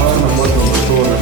гарно, можна влаштовано.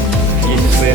Є все.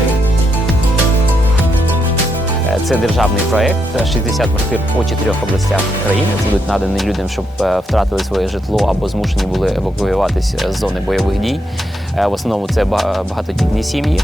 Це державний проект. 60 квартир по чотирьох областях країни. Будуть надані людям, щоб е, втратили своє житло або змушені були евакуюватися з зони бойових дій. Е, В основному це ба- багатодітні сім'ї.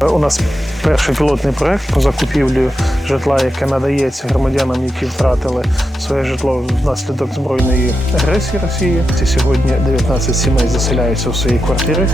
У нас перший пілотний проект по закупівлі житла, яке надається громадянам, які втратили своє житло внаслідок збройної агресії Росії. Ці сьогодні 19 сімей заселяються в свої квартири.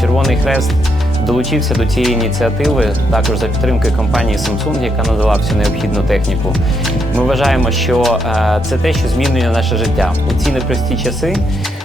Червоний Хрест долучився до цієї ініціативи також за підтримки компанії Samsung, яка надала всю необхідну техніку. Ми вважаємо, що е, це те, що змінює наше життя. У ці непрості часи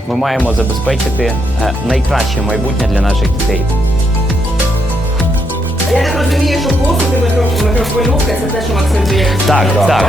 ми маємо забезпечити е, найкраще майбутнє для наших дітей. Я так розумію, що посуди микро- мікрохвильовка це те, що Максим дає. Так, так.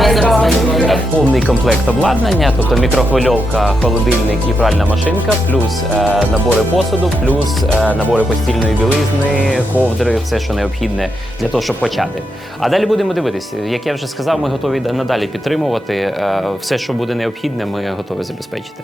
Е, Повний комплект обладнання, тобто мікрохвильовка, холодильник і пральна машинка, плюс е, набори посуду, плюс е, набори постільної білизни, ковдри, все, що необхідне для того, щоб почати. А далі будемо дивитися. Як я вже сказав, ми готові надалі підтримувати. Е, все, що буде необхідне, ми готові забезпечити.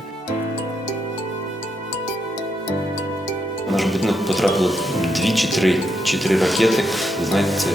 В наш будинок потрапило дві чи три, чи три ракети. Ви знаєте, це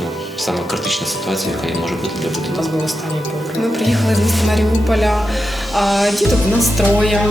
ну, саме критична ситуація, яка може бути для У нас був останній поверх. Ми приїхали з міста Маріуполя. а, Діток у нас троє.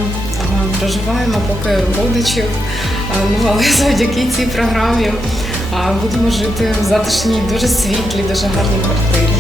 Проживаємо поки родичів. Ну, але завдяки цій програмі а, будемо жити в затишній, дуже світлій, дуже гарній квартирі.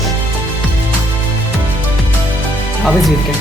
А ви звідки?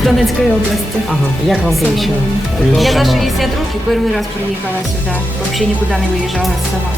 З Донецької області. Ага. Як вам Київщина? Я на 60 років перший раз приїхала сюди. Взагалі нікуди не виїжджала з сама.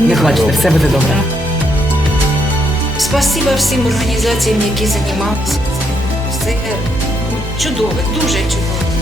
Не плачте, все буде добре. Спасибо всім організаціям, які займалися цим. Все чудове, дуже чудове.